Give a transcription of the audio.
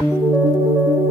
you